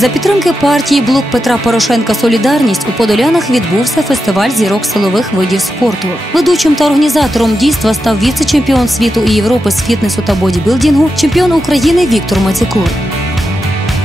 За підтримки партії Блок Петра Порошенка Солідарність у Подолянах відбувся фестиваль зірок силових видів спорту. Ведучим та організатором дійства став віце-чемпіон світу і Європи з фітнесу та бодібілдингу, чемпіон України Віктор Мацікур.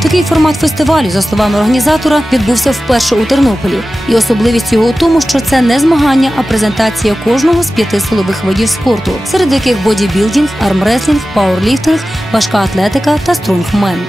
Такий формат фестивалю, за словами організатора, відбувся вперше у Тернополі. І особливість його у тому, що це не змагання, а презентація кожного з п'яти силових видів спорту, серед яких бодібілдинг, армреслінг, пауерліфтинг, важка атлетика та стронгмен.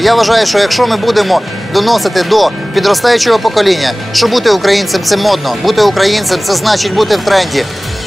Я вважаю, що якщо ми будемо доносити до підростаючого покоління, що бути українцем це модно, бути українцем це значить бути в тренді.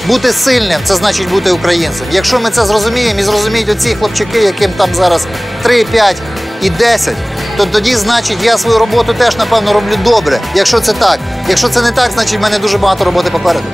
Бути сильним це значить бути українцем. Якщо ми це зрозуміємо і зрозуміють оці хлопчики, яким там зараз 3, 5 і 10, то тоді, значить, я свою роботу теж, напевно, роблю добре. Якщо це так. Якщо це не так, значить в мене дуже багато роботи попереду.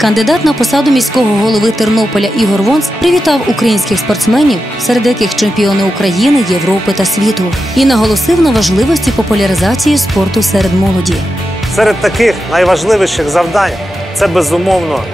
Кандидат на посаду міського голови Тернополя Ігор Вонс привітав українських спортсменів, серед яких чемпіони України, Європи та світу, і наголосив на важливості популяризації спорту серед молоді. Серед таких найважливіших завдань це безумовно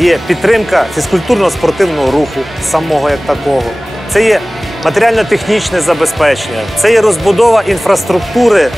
є підтримка фізкультурно-спортивного руху самого як такого. Це є матеріально-технічне забезпечення, це є розбудова інфраструктури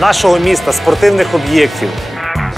нашого міста, спортивних об'єктів.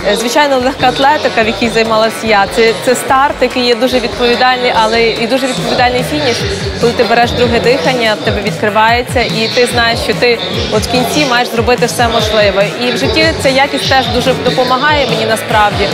Е, Звичайно, легка атлетика, в якій займалася я, це, це старт, який є дуже відповідальний, але і дуже відповідальний фініш. Коли ти береш друге дихання, тебе відкривається, і ти знаєш, що ти от в кінці маєш зробити все можливе. І в житті ця якість теж дуже допомагає мені насправді.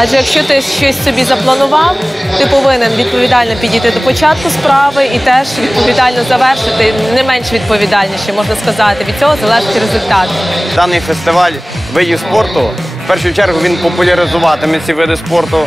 Адже якщо ти щось собі запланував, ти повинен відповідально підійти до початку справи і теж відповідально завершити, не менш відповідальніше, можна сказати. Від цього залежить результат. Даний фестиваль видів спорту першу чергу він популяризуватиме ці види спорту.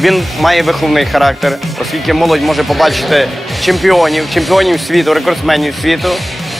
Він має виховний характер, оскільки молодь може побачити чемпіонів, чемпіонів світу, рекордсменів світу,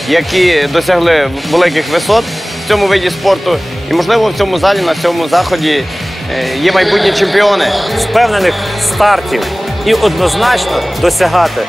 які досягли великих висот в цьому виді спорту. І, можливо, в цьому залі, на цьому заході е, є майбутні чемпіони. впевнених стартів і однозначно досягати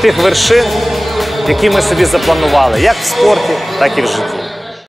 тих вершин, які ми собі запланували, як в спорті, так і в житті.